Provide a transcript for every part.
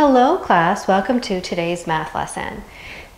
Hello class, welcome to today's math lesson.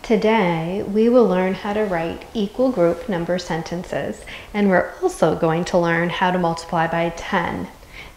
Today we will learn how to write equal group number sentences and we're also going to learn how to multiply by 10.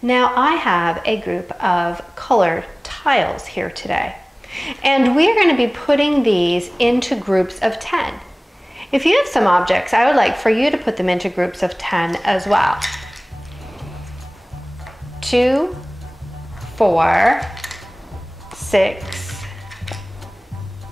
Now I have a group of colored tiles here today and we're going to be putting these into groups of 10. If you have some objects, I would like for you to put them into groups of 10 as well. Two, four, six,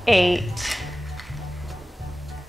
eight,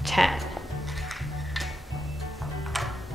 ten.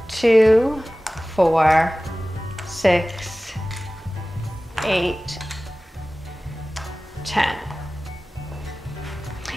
Two, four, six, eight, ten.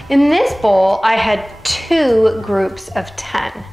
In this bowl, I had two groups of 10.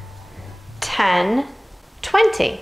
10, 20.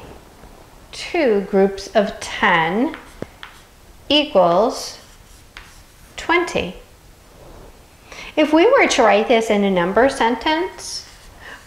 Two groups of 10 equals 20. If we were to write this in a number sentence,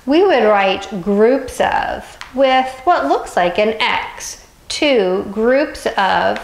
we would write groups of with what looks like an X. Two groups of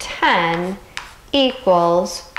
10 equals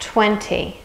20.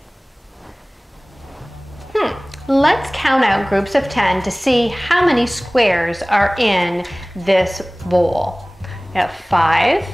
Hmm. Let's count out groups of 10 to see how many squares are in this bowl. We have five,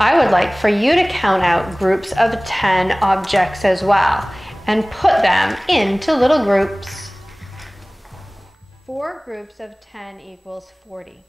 I would like for you to count out groups of 10 objects as well and put them into little groups. Four groups of 10 equals 40.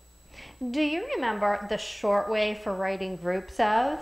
Do you remember the short way for writing groups of?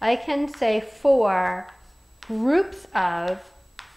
I can say four groups of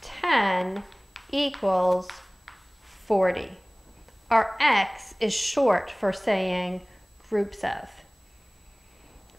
10 equals 40. Our X is short for saying groups of.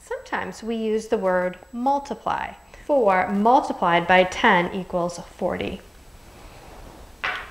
Sometimes we use the word multiply. 4 multiplied by 10 equals 40.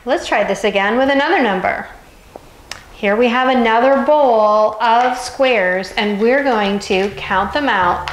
Let's try this again with another number. Here we have another bowl of squares and we're going to count them out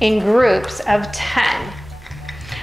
in groups of 10.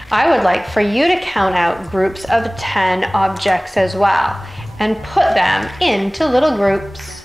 I would like for you to count out groups of 10 objects as well and put them into little groups.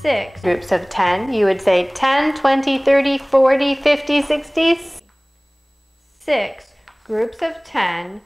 Six groups of 10. You would say 10, 20, 30, 40, 50, 60. Six groups of 10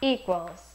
equals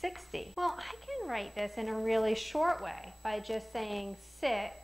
60. Well, I can write this in a really short way by just saying 6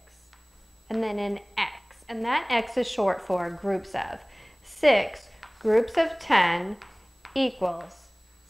and then an X. And that X is short for groups of. 6 groups of 10 equals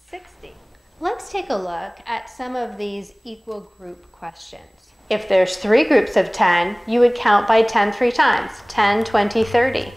60. Let's take a look at some of these equal group questions. If there's three groups of 10, you would count by 10 three times, 10, 20, 30.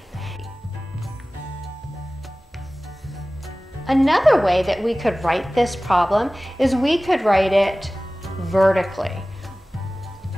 Another way that we could write this problem is we could write it vertically.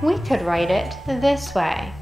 We could write it this way.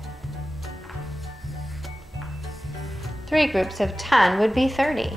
Three groups of 10 would be 30.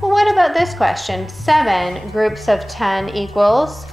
Well, what about this question? Seven groups of 10 equals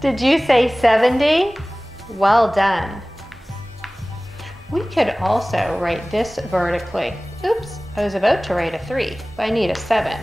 did you say 70? Well done. We could also write this vertically. Oops, I was about to write a 3, but I need a 7.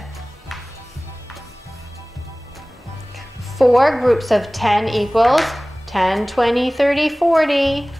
Four groups of 10 equals 10, 20, 30, 40.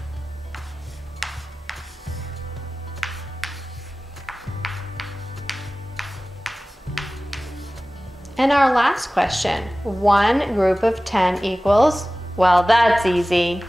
And our last question, one group of 10 equals, well, that's easy,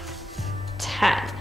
10.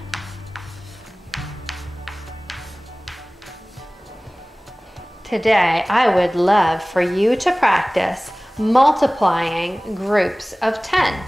Today, I would love for you to practice multiplying groups of 10.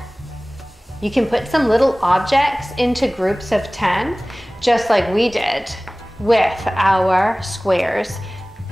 You can put some little objects into groups of 10, just like we did with our squares,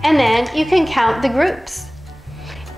and then you can count the groups.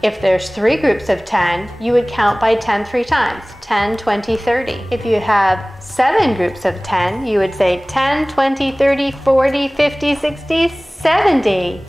If there's three groups of 10, you would count by 10 three times, 10, 20, 30. If you have seven groups of 10, you would say 10, 20, 30, 40, 50, 60, 70.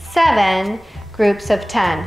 Seven groups of 10.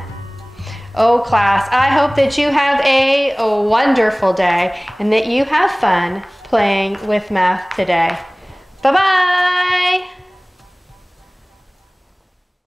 Oh class, I hope that you have a, wonderful day and that you have fun playing with math today. Bye-bye!